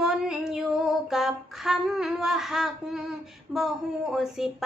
วนอยู่กับคำว่าหักบ่ฮู้สิไป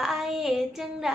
จังใด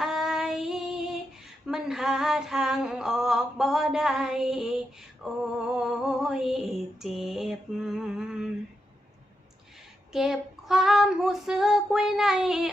มันหาทางออกบ่ได้โอ้ยเจ็บ เก็บความหูสึกไว้ใน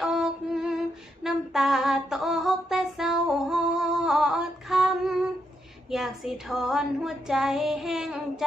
อก น้ำตาตกแต่เศร้าหอดคำอยากสิถอนหัวใจแห้งจ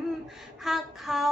ำหักเขา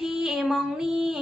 ที่มองนี้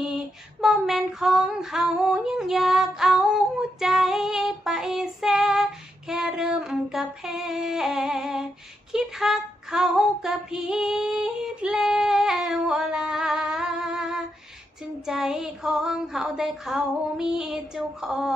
บ่แม่นของเฮายังอยากเอาใจไปแซ่แค่เริ่มกับแพ้คิดหักเขากับผิดแล้วล่ะถึงใจของเฮาแต่เขามีเจ้าขอ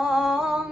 ง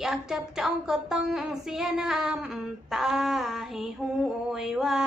อยากจับจ้องก็ต้องเสียน้ำตาให้ห่วยว่า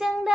จังใด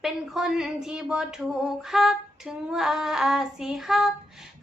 เป็นคนที่บ่ถูกฮักถึงว่าอาสิฮัก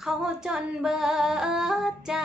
เขาจนเบิดใจ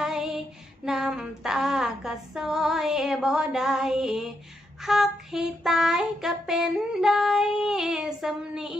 น้ำตากะซอยบ่ได้ฮักให้ตายก็เป็นได้สำนี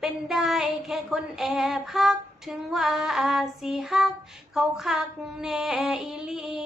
เป็นได้แค่คนแอบฮัก ถึงว่าอาสิฮัก เขาคักแน่อีลี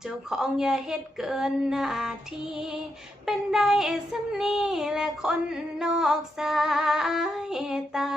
เจ้าของอย่าเฮ็ดเกินหน้าที่ เป็นได้สำนีและคนนอกสายตา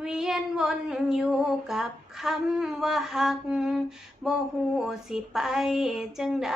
เวียนวนอยู่กับคำว่าหักบ่ฮู้สิไปจังใด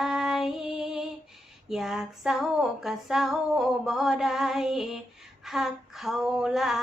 อยากเศร้าก็เศร้าบ่ได้หักเขาลา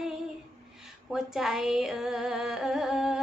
ย หัวใจเอ่ย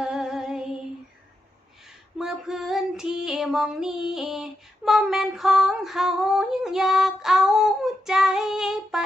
มื่อพื้นที่มองนี้บ่แม่นของเฮายังอยากเอาใจไป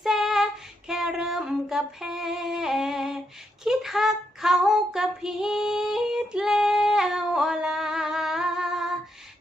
แซ่แค่เริ่มกับแพ้คิดหักเขากับผิดแล้วล่ะ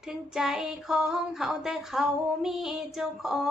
ถึงใจของเฮาแต่เขามีเจ้าขอ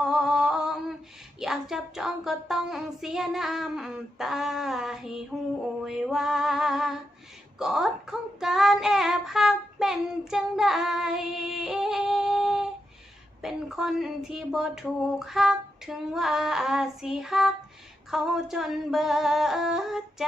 ง อยากจับจองก็ต้องเสียน้ำตาให้ห่วยว่ากฎของการแอ จังใด เป็นคนที่บ่ถูกหักถึงว่าสิหัก เขาจนเบิดใจ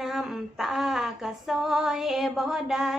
น้ำตากะซอยบ่ได้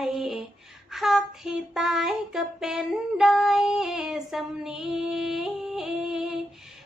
หักที่ตายก็เป็นได้สำนี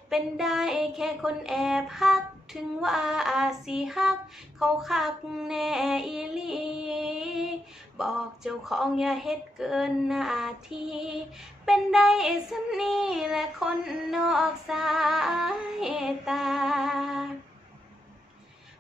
เป็นได้แค่คนแอบหักถึงว่าอาสิหัก เขาคักแน่อีลี บอกเจ้าของอย่าเฮ็ดเกินหน้าที่ เป็นได้สำนีและคนนอกสายตา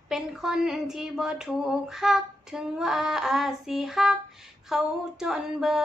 เป็นคนที่บ่ถูกหักถึงว่าอาสิหัก เขาจนเบิ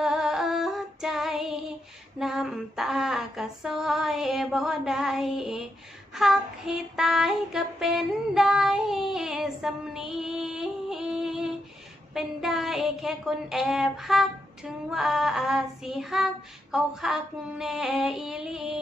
ดใจ น้ำตากะซอยบ่ได้หักให้ตายก็เป็นได้สำนี เป็นได้แค่คนแอบหัก ถึงว่าสิหัก เขาคักแน่อีลี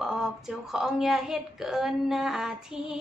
บอกเจ้าของอย่าเฮ็ดเกินหน้าที่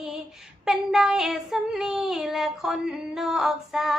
เป็นได้สำนีและคนนอกสา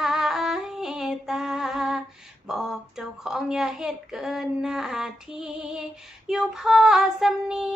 ยตา บอกเจ้าของอย่าเฮ็ดเกินหน้าที่ อยู่พ่อสำนี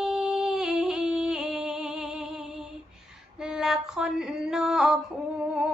และคนนอกหัว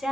ใจ